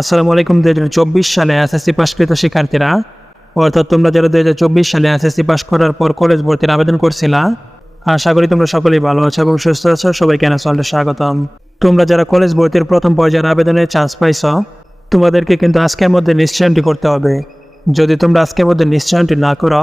আসসালামু আলাইকুম দু হাজার চব্বিশ সালে এসএসসি পাশকৃত শিক্ষার্থীরা। অর্থাৎ তোমরা যারা দু হাজার চব্বিশ সালে এসএসসি পাস করার পর কলেজ ভর্তির আবেদন করছিলা, আশা করি তোমরা সকলেই ভালো আছো এবং সুস্থ আছো। সবাইকে চ্যানেলে স্বাগতম। তোমরা যারা কলেজ ভর্তির প্রথম পর্যায়ের আবেদনের চান্স পাইছ, তোমাদেরকে কিন্তু আজকের মধ্যে নিশ্চয়নটি করতে হবে। যদি তোমরা আজকের মধ্যে নিশ্চয়নটি না করো,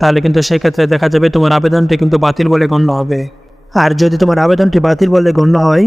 তাহলে কিন্তু সেক্ষেত্রে দেখা যাবে তোমার আবেদনটি কিন্তু বাতিল বলে গণ্য হবে। আর যদি তোমার আবেদনটি বাতিল বলে গণ্য হয়,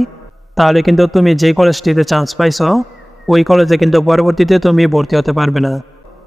তাহলে কিন্তু তুমি যে কলেজটিতে চান্স পাইছো ওই কলেজে কিন্তু পরবর্তীতে তুমি ভর্তি হতে পারবে না।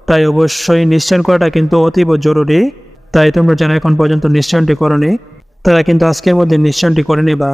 তাই অবশ্যই নিশ্চয়ন করাটা কিন্তু অতীব জরুরি। তাই তোমরা যারা এখন পর্যন্ত নিশ্চয়নটি করনি, তারা কিন্তু আজকের মধ্যে নিশ্চয়নটি করে নিবা।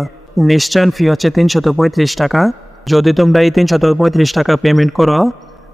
নিশ্চয়ন ফি হচ্ছে তিনশত পঁয়ত্রিশ টাকা। যদি তোমরা এই তিনশত পঁয়ত্রিশ টাকা পেমেন্ট করো,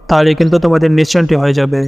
তাহলে কিন্তু তোমাদের নিশ্চয়নটি হয়ে যাবে।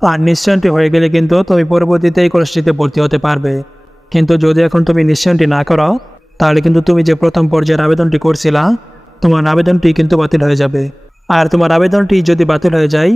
আর নিশ্চয়নটি হয়ে গেলে কিন্তু তুমি পরবর্তীতে এই কলেজটিতে ভর্তি হতে পারবে। কিন্তু যদি এখন তুমি নিশ্চয়নটি না করো, তাহলে কিন্তু তুমি যে প্রথম পর্যায়ের আবেদনটি করছিলা, তোমার আবেদনটি কিন্তু বাতিল হয়ে যাবে। আর তোমার আবেদনটি যদি বাতিল হয়ে যায়,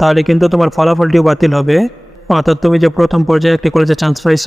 তাহলে কিন্তু তোমার ফলাফলটিও বাতিল হবে। অর্থাৎ তুমি যে প্রথম পর্যায়ে একটি কলেজে চান্স পাইছ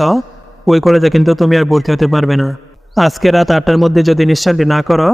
ওই কলেজে কিন্তু তুমি আর ভর্তি হতে পারবে না। আজকে রাত আটটার মধ্যে যদি নিশ্চয়টি না করো,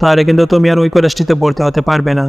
তাহলে কিন্তু তুমি আর ওই কলেজটিতে ভর্তি হতে পারবে না।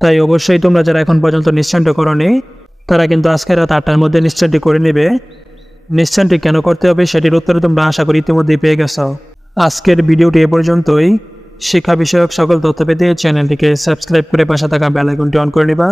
তাই অবশ্যই তোমরা যারা এখন পর্যন্ত নিশ্চয়টি করনি, তারা কিন্তু আজকে রাত আটটার মধ্যে নিশ্চয়টি করে নেবে। নিশ্চয়টি কেন করতে হবে, সেটির উত্তর তোমরা আশা করি ইতিমধ্যেই পেয়ে গেছো। আজকের ভিডিওটি এ পর্যন্তই। শিক্ষা বিষয়ক সকল তথ্য পেতে চ্যানেলটিকে সাবস্ক্রাইব করে পাশে থাকা বেল আইকনটি অন করে নিবা।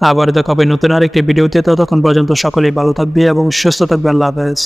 আবার দেখা হবে নতুন আরেকটি ভিডিওতে, ততক্ষণ পর্যন্ত সকলেই ভালো থাকবে এবং সুস্থ থাকবে আল্লাহ হাফেজ।